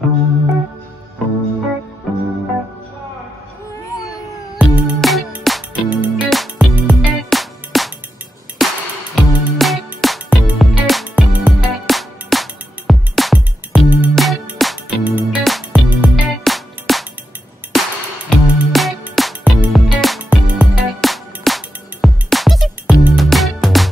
Um...